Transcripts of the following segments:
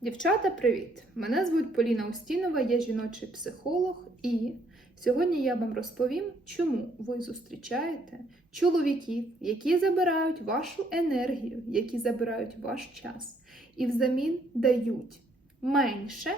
Дівчата, привіт! Мене звуть Поліна Устінова, я жіночий психолог, і сьогодні я вам розповім, чому ви зустрічаєте чоловіків, які забирають вашу енергію, які забирають ваш час, і взамін дають менше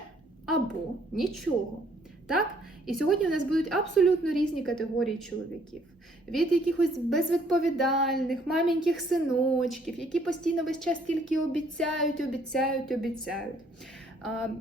або нічого. Так? І сьогодні у нас будуть абсолютно різні категорії чоловіків. Від якихось безвідповідальних, маленьких синочків, які постійно весь час тільки обіцяють, обіцяють, обіцяють.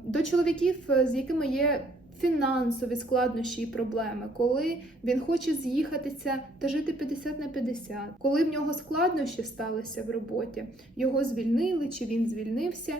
До чоловіків, з якими є фінансові складнощі і проблеми, коли він хоче з'їхатися та жити 50 на 50, коли в нього складнощі сталися в роботі, його звільнили чи він звільнився.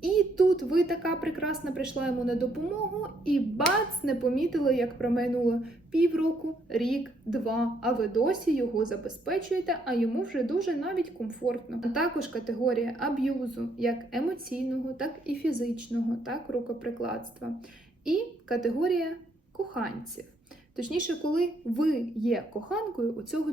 І тут ви така прекрасна прийшла йому на допомогу, і бац, не помітили, як проминуло півроку, рік, два. А ви досі його забезпечуєте, а йому вже дуже навіть комфортно. А також категорія аб'юзу, як емоційного, так і фізичного, так рукоприкладства. І категорія коханців. Точніше, коли ви є коханкою у цього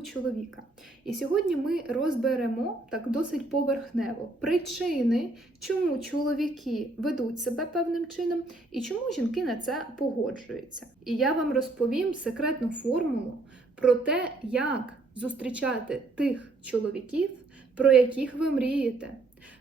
чоловіка. І сьогодні ми розберемо так досить поверхнево причини, чому чоловіки ведуть себе певним чином і чому жінки на це погоджуються. І я вам розповім секретну формулу про те, як зустрічати тих чоловіків, про яких ви мрієте,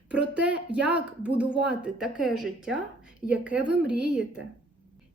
про те, як будувати таке життя, яке ви мрієте.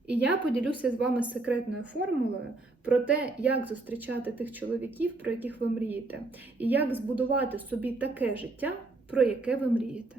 І я поділюся з вами секретною формулою про те, як зустрічати тих чоловіків, про яких ви мрієте, і як збудувати собі таке життя, про яке ви мрієте.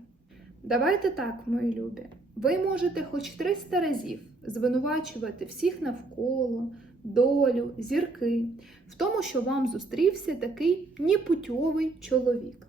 Давайте так, мої любі. Ви можете хоч 300 разів звинувачувати всіх навколо, долю, зірки, в тому, що вам зустрівся такий непутьовий чоловік.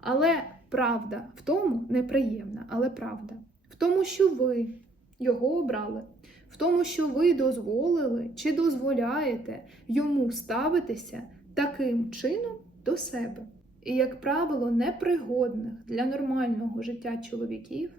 Але правда в тому неприємна, але правда, в тому, що ви його обрали в тому, що ви дозволили чи дозволяєте йому ставитися таким чином до себе. І, як правило, непригодних для нормального життя чоловіків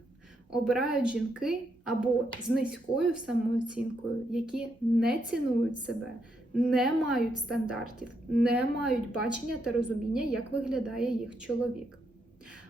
обирають жінки або з низькою самооцінкою, які не цінують себе, не мають стандартів, не мають бачення та розуміння, як виглядає їх чоловік.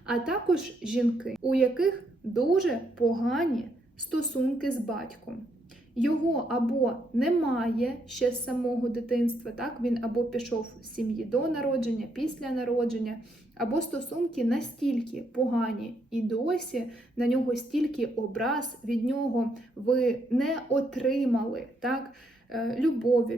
А також жінки, у яких дуже погані стосунки з батьком. Його або немає ще з самого дитинства, так? Він або пішов з сім'ї до народження, після народження, або стосунки настільки погані, і досі на нього стільки образ від нього ви не отримали так, е, любові,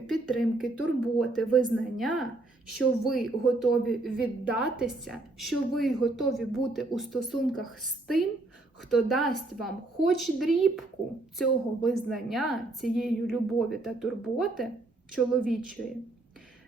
підтримки, турботи, визнання, що ви готові віддатися, що ви готові бути у стосунках з тим хто дасть вам хоч дрібку цього визнання, цієї любові та турботи чоловічої,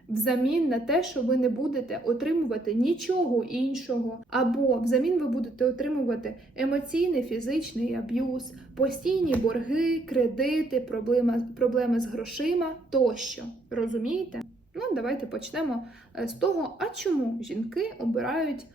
взамін на те, що ви не будете отримувати нічого іншого, або взамін ви будете отримувати емоційний фізичний аб'юз, постійні борги, кредити, проблеми, проблеми з грошима тощо. Розумієте? Ну, давайте почнемо е, з того, а чому жінки обирають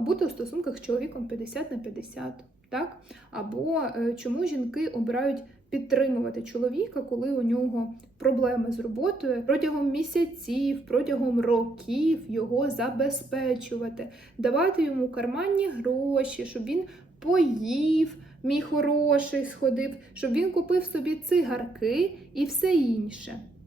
бути у стосунках з чоловіком 50 на 50 так? Або е, чому жінки обирають підтримувати чоловіка, коли у нього проблеми з роботою протягом місяців, протягом років його забезпечувати, давати йому карманні гроші, щоб він поїв, мій хороший сходив, щоб він купив собі цигарки і все інше.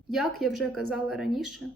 Як я вже казала раніше,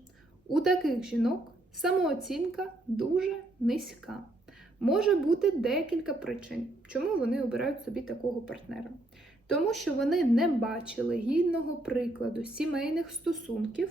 у таких жінок самооцінка дуже низька. Може бути декілька причин, чому вони обирають собі такого партнера. Тому що вони не бачили гідного прикладу сімейних стосунків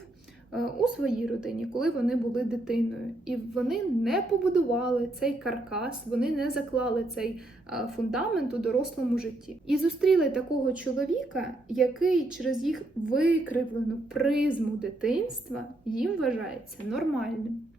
е, у своїй родині, коли вони були дитиною. І вони не побудували цей каркас, вони не заклали цей е, фундамент у дорослому житті. І зустріли такого чоловіка, який через їх викривлену призму дитинства їм вважається нормальним.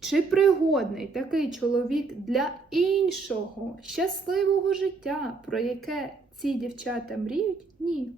Чи пригодний такий чоловік для іншого щасливого життя, про яке ці дівчата мріють? Ні.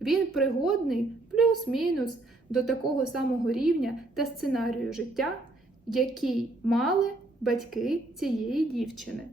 Він пригодний плюс-мінус до такого самого рівня та сценарію життя, який мали батьки цієї дівчини.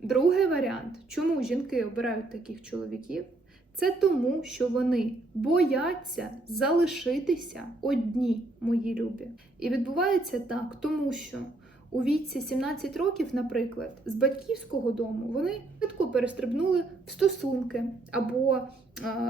Другий варіант, чому жінки обирають таких чоловіків, це тому, що вони бояться залишитися одні, мої любі. І відбувається так, тому що у віці 17 років, наприклад, з батьківського дому вони швидко перестрибнули в стосунки або е,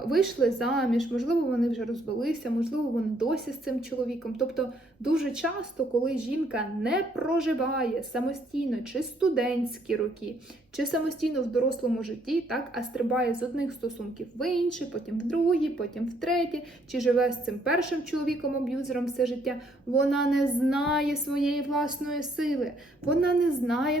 вийшли заміж, можливо, вони вже розвелися, можливо, вони досі з цим чоловіком. Тобто, дуже часто, коли жінка не проживає самостійно чи студентські роки, чи самостійно в дорослому житті, так, а стрибає з одних стосунків в інші, потім в другі, потім в треті, чи живе з цим першим чоловіком аб'юзером все життя, вона не знає своєї власної сили, вона не знає,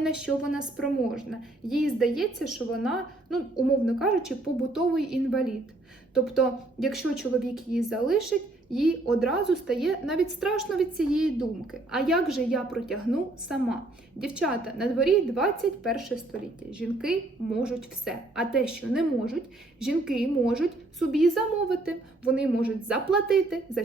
на що вона спроможна. Їй здається, що вона, ну, умовно кажучи, побутовий інвалід. Тобто, якщо чоловік її залишить, їй одразу стає навіть страшно від цієї думки. А як же я протягну сама? Дівчата, на дворі 21 століття. Жінки можуть все. А те, що не можуть, жінки можуть собі замовити. Вони можуть заплатити за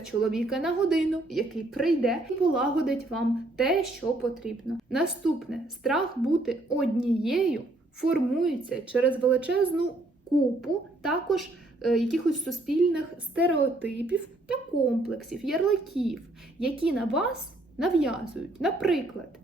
чоловіка на годину, який прийде і полагодить вам те, що потрібно. Наступне страх бути однією формується через величезну купу також якихось суспільних стереотипів та комплексів, ярликів, які на вас нав'язують. Наприклад,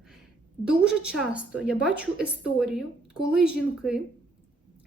дуже часто я бачу історію, коли жінки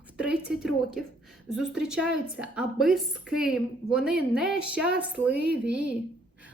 в 30 років зустрічаються аби з ким, вони нещасливі,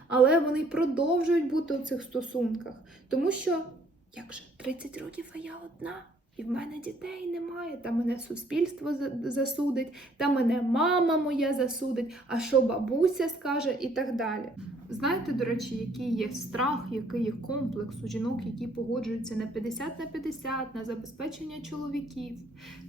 але вони продовжують бути у цих стосунках, тому що як же 30 років, а я одна. І в мене дітей немає, та мене суспільство за- засудить, та мене мама моя засудить, а що бабуся скаже, і так далі. Знаєте, до речі, який є страх, який є комплекс у жінок, які погоджуються на 50 на 50 на забезпечення чоловіків.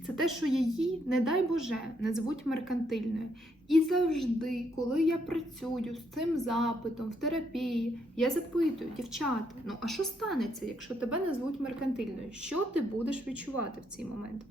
Це те, що її, не дай Боже, назвуть меркантильною. І завжди, коли я працюю з цим запитом в терапії, я запитую, дівчата, ну а що станеться, якщо тебе назвуть меркантильною? Що ти будеш відчувати в цей момент?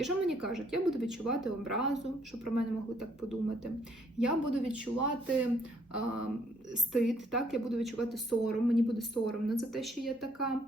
І що мені кажуть? Я буду відчувати образу, що про мене могли так подумати. Я буду відчувати а, стид, так, я буду відчувати сором, мені буде соромно за те, що я така,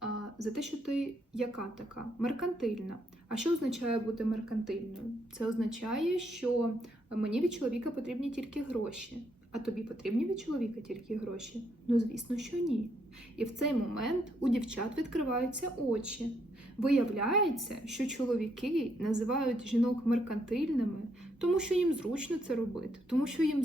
а, за те, що ти яка така? Меркантильна. А що означає бути меркантильною? Це означає, що мені від чоловіка потрібні тільки гроші. А тобі потрібні від чоловіка тільки гроші? Ну, звісно, що ні. І в цей момент у дівчат відкриваються очі. Виявляється, що чоловіки називають жінок меркантильними, тому що їм зручно це робити, тому що їм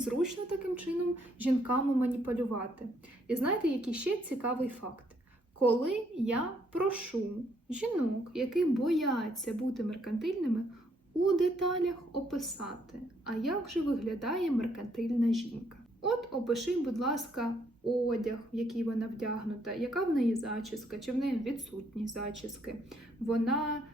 зручно таким чином жінками маніпулювати. І знаєте, який ще цікавий факт? Коли я прошу жінок, які бояться бути меркантильними, у деталях описати, а як же виглядає меркантильна жінка. От опиши, будь ласка, одяг, в який вона вдягнута, яка в неї зачіска, чи в неї відсутні зачіски. Вона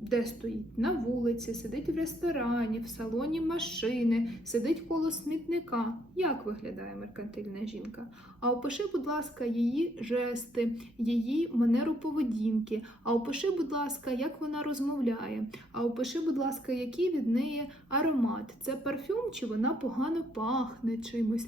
де стоїть? На вулиці, сидить в ресторані, в салоні машини, сидить коло смітника. Як виглядає меркантильна жінка? А опиши, будь ласка, її жести, її манеру поведінки. А опиши, будь ласка, як вона розмовляє. А опиши, будь ласка, який від неї аромат. Це парфюм, чи вона погано пахне чимось.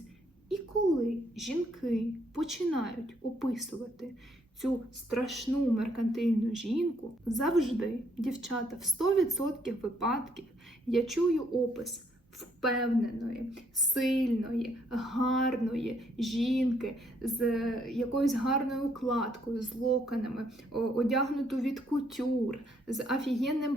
І коли жінки починають описувати цю страшну меркантильну жінку, завжди, дівчата, в 100% випадків я чую опис впевненої, сильної, гарної жінки з якоюсь гарною укладкою, з локонами, одягнуту від кутюр, з офігенним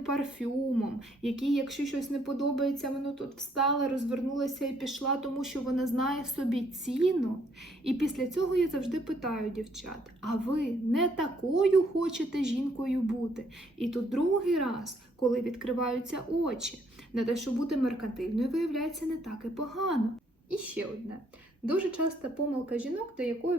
парфюмом, який, якщо щось не подобається, вона тут встала, розвернулася і пішла, тому що вона знає собі ціну. І після цього я завжди питаю дівчат: а ви не такою хочете жінкою бути? І тут другий раз, коли відкриваються очі, на те, що бути меркантильною, виявляється не так і погано. І ще одне. Дуже часта помилка жінок, до якої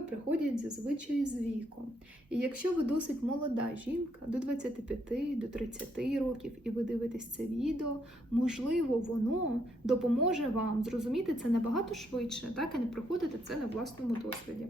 приходять зазвичай з віком. І якщо ви досить молода жінка, до 25, до 30 років, і ви дивитесь це відео, можливо, воно допоможе вам зрозуміти це набагато швидше, так, і не проходити це на власному досвіді.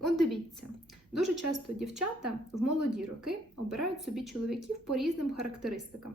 От дивіться, дуже часто дівчата в молоді роки обирають собі чоловіків по різним характеристикам.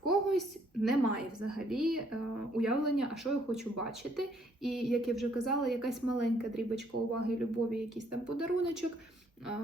В когось немає взагалі е, уявлення, а що я хочу бачити. І, як я вже казала, якась маленька дрібочка уваги, любові, якийсь там подаруночок, е,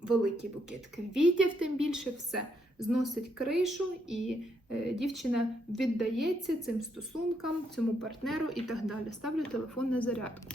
великий букет квітів, тим більше все зносить кришу, і е, дівчина віддається цим стосункам, цьому партнеру і так далі. Ставлю телефон на зарядку.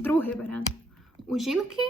Другий варіант. У жінки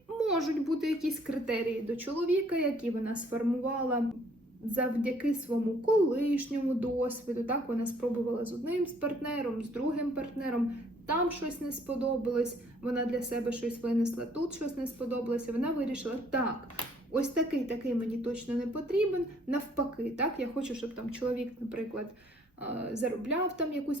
можуть бути якісь критерії до чоловіка, які вона сформувала завдяки своєму колишньому досвіду. Так, вона спробувала з одним з партнером, з другим партнером. Там щось не сподобалось, вона для себе щось винесла, тут щось не сподобалося. Вона вирішила, так, ось такий, такий мені точно не потрібен. Навпаки, так, я хочу, щоб там чоловік, наприклад, е, заробляв там якусь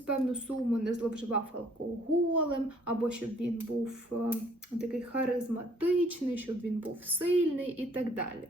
певну суму, не зловживав алкоголем, або щоб він був е, такий харизматичний, щоб він був сильний і так далі.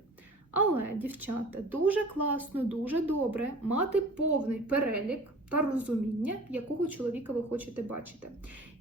Але, дівчата, дуже класно, дуже добре мати повний перелік та розуміння, якого чоловіка ви хочете бачити.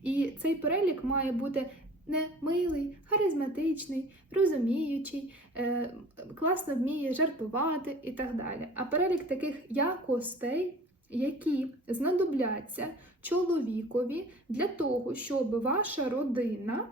І цей перелік має бути не милий, харизматичний, розуміючий, е, класно вміє жартувати і так далі. А перелік таких якостей, які знадобляться чоловікові для того, щоб ваша родина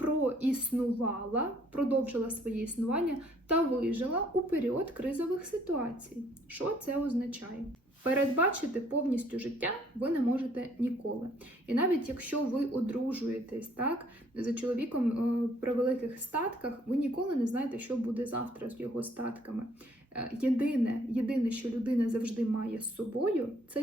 проіснувала, продовжила своє існування та вижила у період кризових ситуацій. Що це означає? Передбачити повністю життя ви не можете ніколи. І навіть якщо ви одружуєтесь так за чоловіком е, при великих статках, ви ніколи не знаєте, що буде завтра з його статками. Е, Єдине, єдине, що людина завжди має з собою, це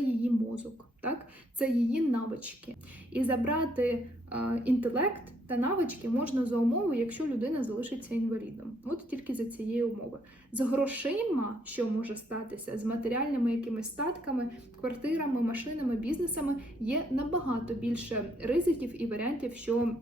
її мозок, так? це її навички. І забрати е, інтелект та навички можна за умови, якщо людина залишиться інвалідом. От тільки за цієї умови. З грошима, що може статися, з матеріальними якимись статками, квартирами, машинами, бізнесами, є набагато більше ризиків і варіантів, що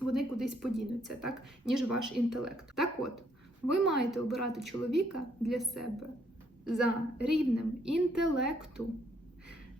вони кудись подінуться, так, ніж ваш інтелект. Так от, ви маєте обирати чоловіка для себе за рівнем інтелекту,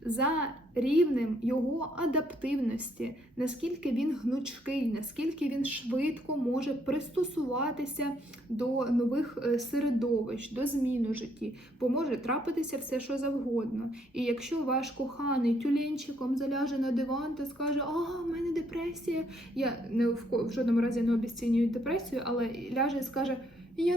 за рівнем його адаптивності, наскільки він гнучкий, наскільки він швидко може пристосуватися до нових е, середовищ, до змін у житті, бо може трапитися все, що завгодно. І якщо ваш коханий тюленчиком заляже на диван та скаже, а, в мене депресія, я не в, в жодному разі не обіцінюю депресію, але ляже і скаже. Я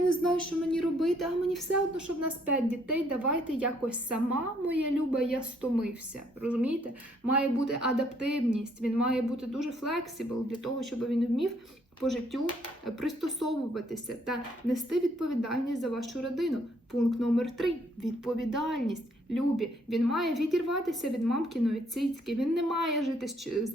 не знаю, що мені робити, а мені все одно, що в нас п'ять дітей. Давайте якось сама, моя люба, я стомився. Розумієте? Має бути адаптивність, він має бути дуже флексибл для того, щоб він вмів по життю е, пристосовуватися та нести відповідальність за вашу родину. Пункт номер три відповідальність. Любі, він має відірватися від мамкіної цицьки, він не має жити з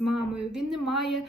мамою, він не має е,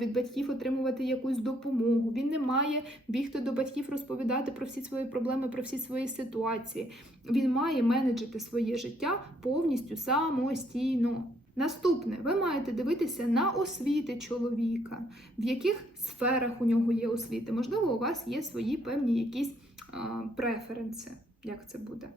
від батьків отримувати якусь допомогу, він не має бігти до батьків, розповідати про всі свої проблеми, про всі свої ситуації. Він має менеджити своє життя повністю самостійно. Наступне, ви маєте дивитися на освіти чоловіка, в яких сферах у нього є освіти. Можливо, у вас є свої певні якісь а, преференси. Як це буде?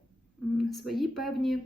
Свої певні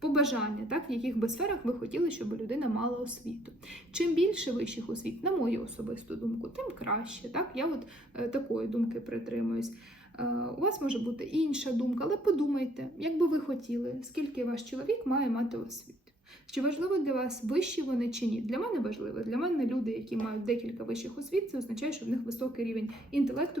побажання, так, в яких би сферах ви хотіли, щоб людина мала освіту. Чим більше вищих освіт, на мою особисту думку, тим краще. Так? Я от е, такої думки притримуюсь. Е, У вас може бути інша думка, але подумайте, як би ви хотіли, скільки ваш чоловік має мати освіти. Чи важливо для вас вищі вони чи ні? Для мене важливо. Для мене люди, які мають декілька вищих освіт, це означає, що в них високий рівень інтелекту,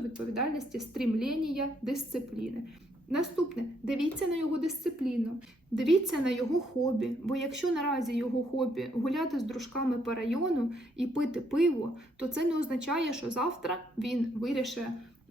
відповідальності, стрімління, дисципліни. Наступне, дивіться на його дисципліну, дивіться на його хобі. Бо якщо наразі його хобі гуляти з дружками по району і пити пиво, то це не означає, що завтра він вирішить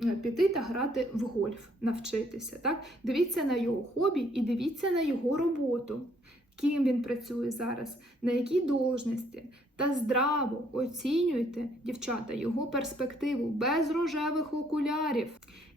е, піти та грати в гольф, навчитися. Так? Дивіться на його хобі і дивіться на його роботу. Ким він працює зараз, на якій должності, та здраво оцінюйте, дівчата, його перспективу без рожевих окулярів.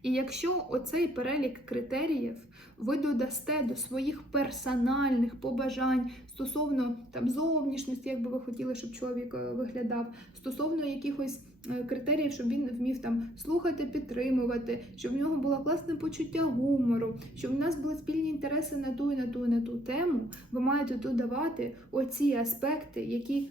І якщо оцей перелік критеріїв ви додасте до своїх персональних побажань стосовно там зовнішності, як би ви хотіли, щоб чоловік е, виглядав, стосовно якихось е, критеріїв, щоб він вмів там слухати, підтримувати, щоб в нього було класне почуття гумору, щоб в нас були спільні інтереси на ту і на ту і на ту тему, ви маєте додавати оці аспекти, які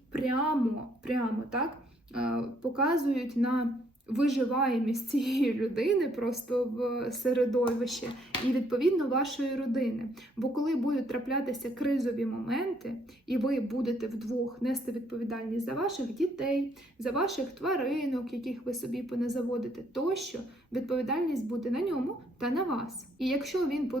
прямо, прямо так е, показують на виживаємість цієї людини просто в середовищі і відповідно вашої родини. Бо коли будуть траплятися кризові моменти, і ви будете вдвох нести відповідальність за ваших дітей, за ваших тваринок, яких ви собі понезаводите, тощо відповідальність буде на ньому та на вас. І якщо він по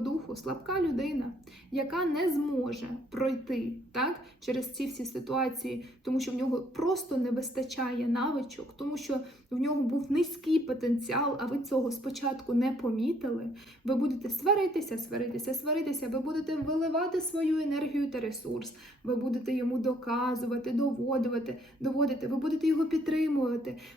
духу слабка людина, яка не зможе пройти так через ці всі ситуації, тому що в нього просто не вистачає навичок, тому що в нього був низький потенціал, а ви цього спочатку не помітили. Ви будете сваритися, сваритися, сваритися, ви будете виливати свою енергію та ресурс, ви будете йому доказувати, доводити, доводити, ви будете його підтримувати,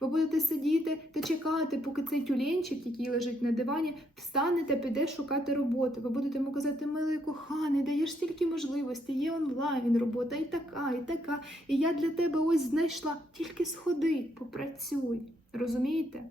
ви будете сидіти та чекати, поки цей тюленчик, який лежить на дивані, встане та піде шукати роботи. Ви будете йому казати, милий коханий, даєш стільки можливостей, є онлайн робота, і така, і така. І я для тебе ось знайшла. Тільки сходи, попрацюй. Розумієте?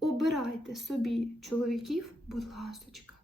Обирайте собі чоловіків, будь ласочка,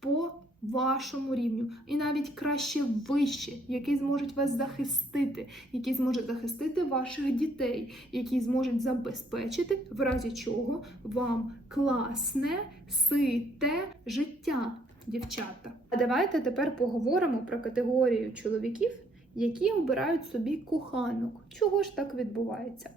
по вашому рівню, і навіть краще вище, які зможуть вас захистити, які зможуть захистити ваших дітей, які зможуть забезпечити, в разі чого вам класне, сите життя, дівчата. А давайте тепер поговоримо про категорію чоловіків, які обирають собі коханок. Чого ж так відбувається?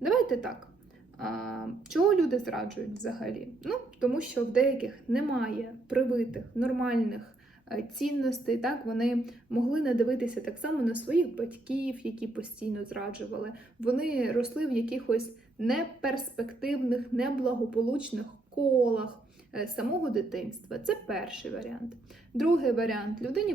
Давайте так. А, чого люди зраджують взагалі? Ну, тому що в деяких немає привитих, нормальних е, цінностей. Так, вони могли не дивитися так само на своїх батьків, які постійно зраджували. Вони росли в якихось неперспективних, неблагополучних колах самого дитинства. Це перший варіант. Другий варіант людині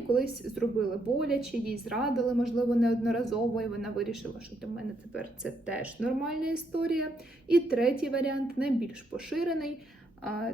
колись зробили боляче, їй зрадили, можливо, неодноразово, і вона вирішила, що для мене тепер це теж нормальна історія. І третій варіант, найбільш поширений.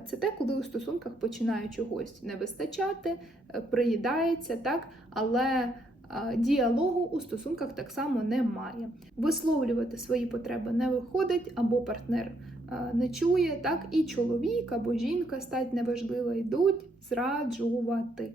Це те, коли у стосунках починає чогось не вистачати, е, приїдається, так, але діалогу у стосунках так само немає. Висловлювати свої потреби не виходить, або партнер не чує, так, і чоловік або жінка стать неважливо йдуть зраджувати.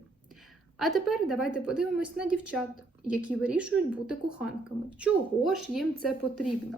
А тепер давайте подивимось на дівчат, які вирішують бути коханками. Чого ж їм це потрібно?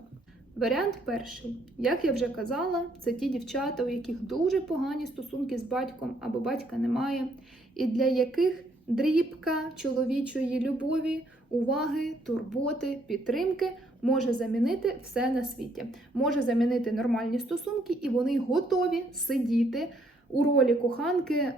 Варіант перший. Як я вже казала, це ті дівчата, у яких дуже погані стосунки з батьком або батька немає, і для яких дрібка чоловічої любові, уваги, турботи, підтримки може замінити все на світі, може замінити нормальні стосунки, і вони готові сидіти у ролі коханки е,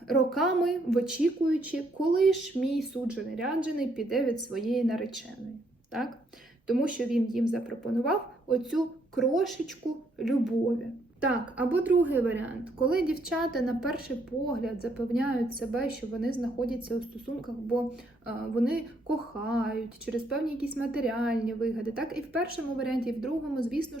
роками, вичікуючи, коли ж мій суджений ряджений піде від своєї нареченої. Так? Тому що він їм запропонував оцю крошечку любові. Так, або другий варіант, коли дівчата на перший погляд запевняють себе, що вони знаходяться у стосунках, бо е, вони кохають через певні якісь матеріальні вигоди. Так, і в першому варіанті, і в другому, звісно,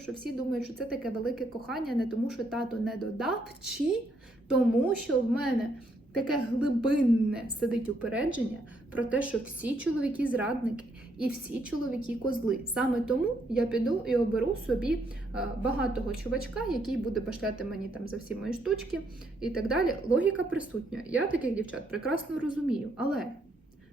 що всі думають, що це таке велике кохання, не тому, що тато не додав, чи тому, що в мене таке глибинне сидить упередження про те, що всі чоловіки зрадники і всі чоловіки козли. Саме тому я піду і оберу собі е, багатого чувачка, який буде башляти мені там за всі мої штучки і так далі. Логіка присутня. Я таких дівчат прекрасно розумію, але.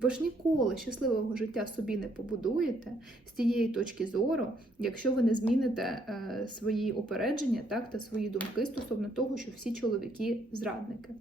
Ви ж ніколи щасливого життя собі не побудуєте з тієї точки зору, якщо ви не зміните е, свої упередження так, та свої думки стосовно того, що всі чоловіки зрадники.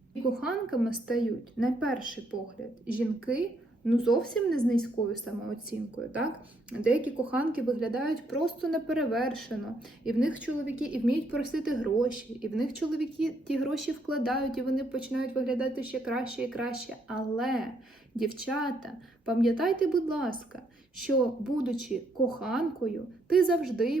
Коханками стають на перший погляд жінки, ну зовсім не з низькою самооцінкою. Так? Деякі коханки виглядають просто неперевершено, і в них чоловіки і вміють просити гроші, і в них чоловіки ті гроші вкладають, і вони починають виглядати ще краще і краще. Але, дівчата, пам'ятайте, будь ласка, що, будучи коханкою, ти завжди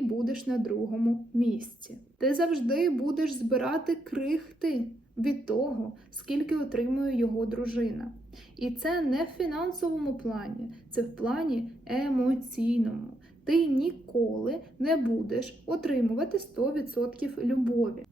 будеш на другому місці. Ти завжди будеш збирати крихти від того, скільки отримує його дружина. І це не в фінансовому плані, це в плані емоційному. Ти ніколи не будеш отримувати 100% любові.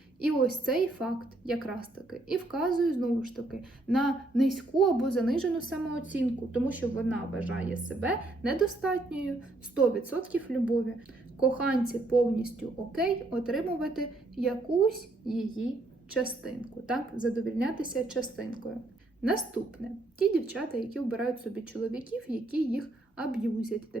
І ось цей факт якраз таки і вказує знову ж таки на низьку або занижену самооцінку, тому що вона вважає себе недостатньою 100% любові. Коханці повністю окей отримувати якусь її частинку, так, задовільнятися частинкою. Наступне ті дівчата, які обирають собі чоловіків, які їх аб'юзять та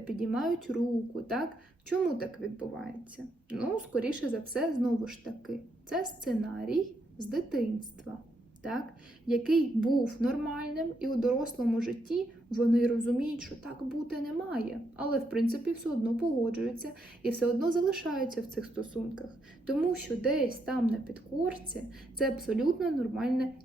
підіймають руку, так? Чому так відбувається? Ну, скоріше за все, знову ж таки, це сценарій з дитинства, так? який був нормальним, і у дорослому житті вони розуміють, що так бути не має, але в принципі все одно погоджуються і все одно залишаються в цих стосунках, тому що десь там на підкорці це абсолютно нормальна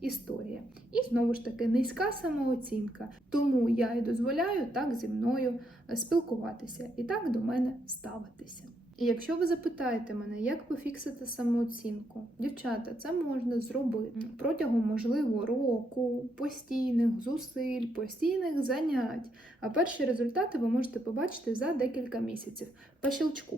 історія. І знову ж таки низька самооцінка. Тому я і дозволяю так зі мною е, спілкуватися і так до мене ставитися. І якщо ви запитаєте мене, як пофіксити самооцінку, дівчата, це можна зробити протягом, можливо, року, постійних зусиль, постійних занять. А перші результати ви можете побачити за декілька місяців. По щелчку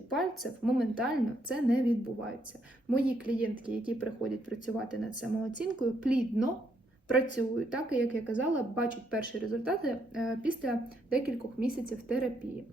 пальців моментально це не відбувається. Мої клієнтки, які приходять працювати над самооцінкою, плідно працюють, так і як я казала, бачать перші результати е, після декількох місяців терапії.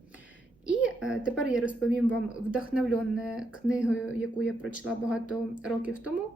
І е, тепер я розповім вам вдохновлене книгою, яку я прочитала багато років тому.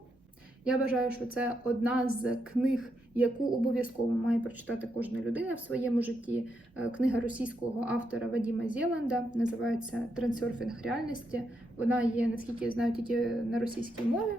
Я вважаю, що це одна з книг, яку обов'язково має прочитати кожна людина в своєму житті. Е, Книга російського автора Вадіма Зєланда називається Трансерфінг реальності. Вона є, наскільки я знаю, тільки на російській мові,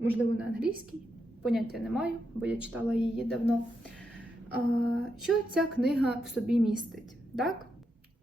можливо, на англійській. Поняття не маю, бо я читала її давно. А, Що ця книга в собі містить? Так?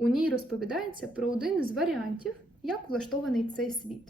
У ній розповідається про один з варіантів, як влаштований цей світ,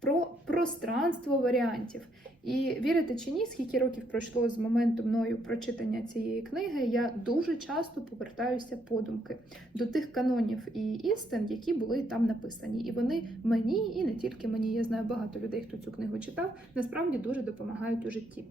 про пространство варіантів. І вірите чи ні, скільки років пройшло з моменту мною прочитання цієї книги, я дуже часто повертаюся подумки до тих канонів і істин, які були там написані. І вони мені, і не тільки мені, я знаю багато людей, хто цю книгу читав, насправді дуже допомагають у житті.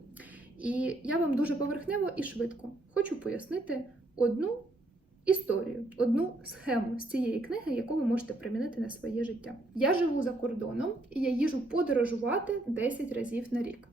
І я вам дуже поверхнево і швидко хочу пояснити одну історію, одну схему з цієї книги, яку ви можете примінити на своє життя. Я живу за кордоном і я їжу подорожувати 10 разів на рік.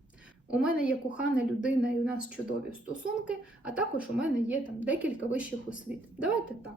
У мене є кохана людина, і у нас чудові стосунки, а також у мене є там декілька вищих освіт. Давайте так.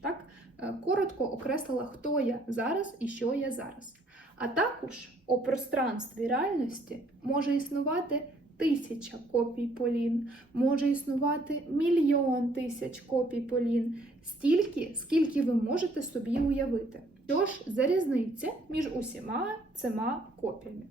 Так, Е, коротко окреслила, хто я зараз і що я зараз. А також у пространстві реальності може існувати тисяча копій Полін, може існувати мільйон тисяч копій Полін, стільки, скільки ви можете собі уявити. Що ж за різниця між усіма цими копіями?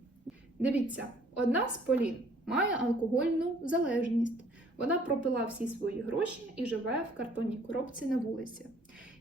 Дивіться, одна з Полін має алкогольну залежність. Вона пропила всі свої гроші і живе в картонній коробці на вулиці.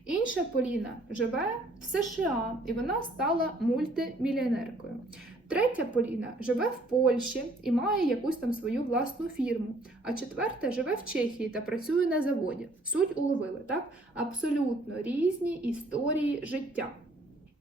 Інша Поліна живе в США і вона стала мультимільйонеркою. Третя Поліна живе в Польщі і має якусь там свою власну фірму. А четверта живе в Чехії та працює на заводі. Суть уловили, так? Абсолютно різні історії життя.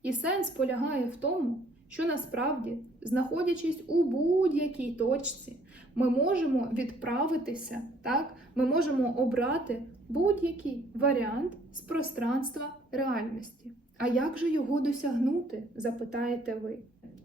І сенс полягає в тому, що насправді, знаходячись у будь-якій точці, ми можемо відправитися, так? Ми можемо обрати будь-який варіант з пространства реальності. А як же його досягнути? запитаєте ви.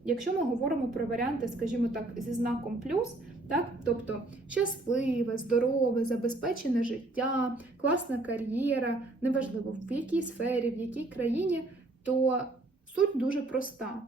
Якщо ми говоримо про варіанти, скажімо так, зі знаком плюс, так, тобто щасливе, здорове, забезпечене життя, класна кар'єра, неважливо в якій сфері, в якій країні, то суть дуже проста.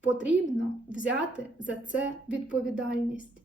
Потрібно взяти за це відповідальність.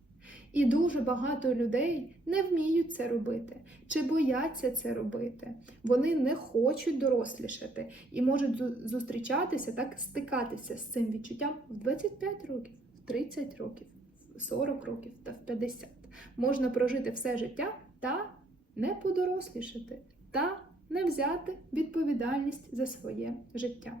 І дуже багато людей не вміють це робити чи бояться це робити. Вони не хочуть дорослішати і можуть зустрічатися, так стикатися з цим відчуттям в 25 років, в 30 років, в 40 років та в 50. Можна прожити все життя та не подорослішати, та не взяти відповідальність за своє життя.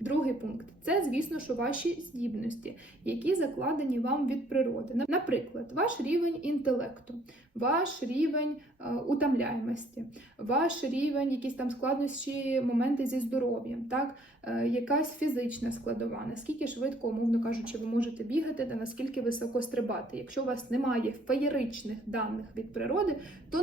Другий пункт це, звісно, що ваші здібності, які закладені вам від природи. Наприклад, ваш рівень інтелекту, ваш рівень е, утомляємості, ваш рівень, якісь там складнощі, моменти зі здоров'ям, так, е, якась фізична складова, наскільки швидко, умовно кажучи, ви можете бігати та наскільки високо стрибати. Якщо у вас немає феєричних даних від природи, то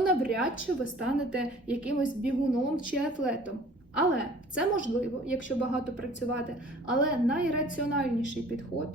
навряд чи ви станете якимось бігуном чи атлетом. Але це можливо, якщо багато працювати. Але найраціональніший підход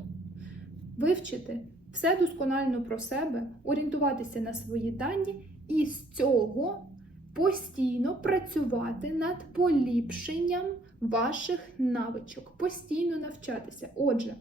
вивчити все досконально про себе, орієнтуватися на свої дані і з цього постійно працювати над поліпшенням ваших навичок, постійно навчатися. Отже,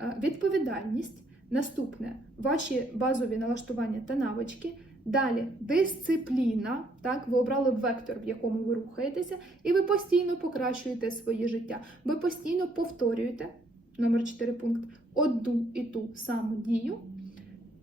е, відповідальність, наступне ваші базові налаштування та навички, Далі дисципліна. Так, ви обрали вектор, в якому ви рухаєтеся, і ви постійно покращуєте своє життя. Ви постійно повторюєте номер 4 пункт одну і ту саму дію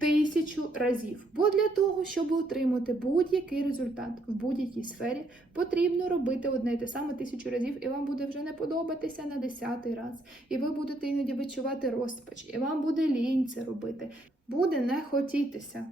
тисячу разів. Бо для того, щоб отримати будь-який результат в будь-якій сфері, потрібно робити одне і те саме тисячу разів, і вам буде вже не подобатися на десятий раз. І ви будете іноді відчувати розпач, і вам буде лінь це робити. Буде не хотітися.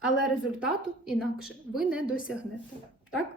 Але результату інакше ви не досягнете. Так?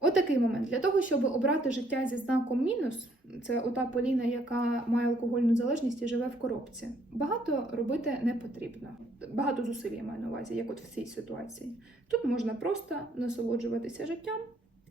Отакий момент. Для того, щоб обрати життя зі знаком мінус, це ота Поліна, яка має алкогольну залежність і живе в коробці. Багато робити не потрібно. Багато зусиль я маю на увазі, як от в цій ситуації. Тут можна просто насолоджуватися життям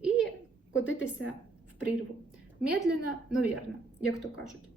і котитися в прірву. Медленно, но вірно, як то кажуть.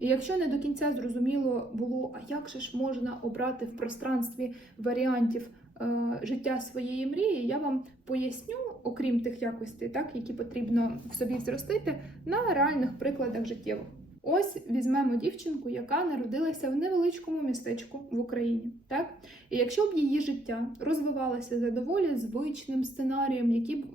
І якщо не до кінця зрозуміло було, а як же ж можна обрати в пространстві варіантів е, життя своєї мрії, я вам поясню, окрім тих якостей, так, які потрібно в собі зростити, на реальних прикладах життєвих. Ось візьмемо дівчинку, яка народилася в невеличкому містечку в Україні. Так? І якщо б її життя розвивалося за доволі звичним сценарієм, який б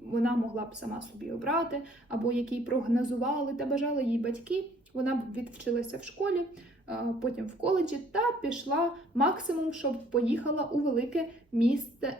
вона могла б сама собі обрати, або який прогнозували та бажали їй батьки, вона б відвчилася в школі, е, потім в коледжі та пішла максимум, щоб поїхала у велике місце.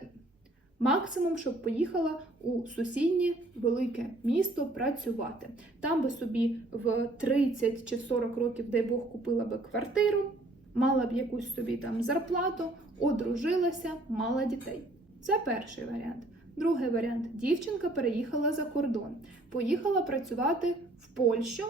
Максимум, щоб поїхала у сусіднє велике місто працювати. Там би собі в 30 чи в 40 років, дай Бог, купила би квартиру, мала б якусь собі там зарплату, одружилася, мала дітей. Це перший варіант. Другий варіант: дівчинка переїхала за кордон, поїхала працювати в Польщу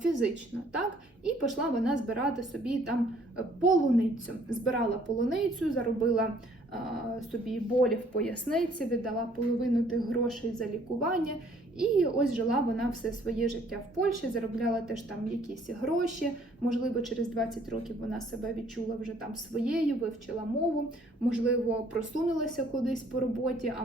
фізично, так? І пішла вона збирати собі там е, полуницю. Збирала полуницю, заробила е, собі болі в поясниці, віддала половину тих грошей за лікування. І ось жила вона все своє життя в Польщі, заробляла теж там якісь гроші. Можливо, через 20 років вона себе відчула вже там своєю, вивчила мову, можливо, просунулася кудись по роботі, а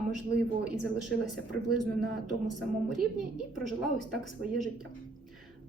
можливо, і залишилася приблизно на тому самому рівні і прожила ось так своє життя.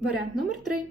Варіант номер три.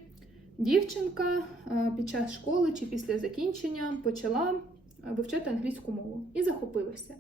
Дівчинка е, під час школи чи після закінчення почала е, вивчати англійську мову і захопилася.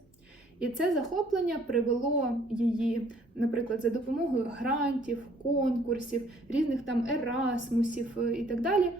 І це захоплення привело її, наприклад, за допомогою грантів, конкурсів, різних там ерасмусів е, і так далі,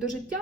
до життя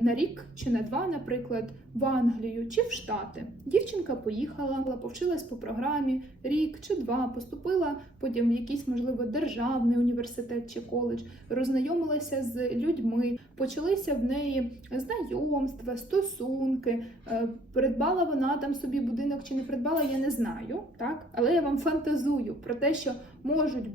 на рік чи на два, наприклад, в Англію чи в Штати. Дівчинка поїхала, повчилась по програмі рік чи два, поступила потім в якийсь, можливо, державний університет чи коледж, роззнайомилася з людьми, почалися в неї знайомства, стосунки. е, Придбала вона там собі будинок чи не придбала, я не знаю, так? Але я вам фантазую про те, що можуть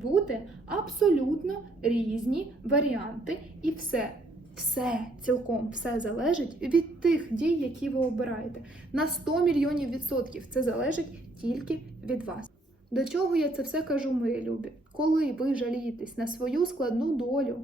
бути абсолютно різні варіанти, і все, все цілком все залежить від тих дій, які ви обираєте. На 100 мільйонів відсотків це залежить тільки від вас. До чого я це все кажу, мої любі? Коли ви жалієтесь на свою складну долю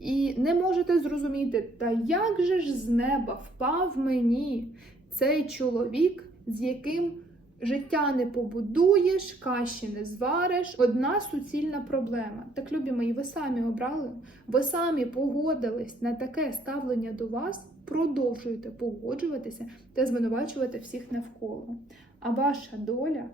і не можете зрозуміти, та як же ж з неба впав мені цей чоловік, з яким життя не побудуєш, каші не звариш. Одна суцільна проблема. Так, любі мої, ви самі обрали, ви самі погодились на таке ставлення до вас, продовжуєте погоджуватися та звинувачувати всіх навколо. А ваша доля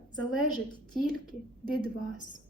залежить тільки від вас.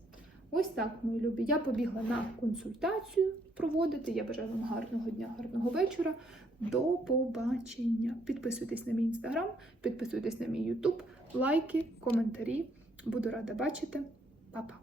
Ось так, мої любі. Я побігла на консультацію проводити. Я бажаю вам гарного дня, гарного вечора. До побачення. Підписуйтесь на мій інстаграм, підписуйтесь на мій Ютуб, лайки, коментарі. Буду рада бачити. Па-па!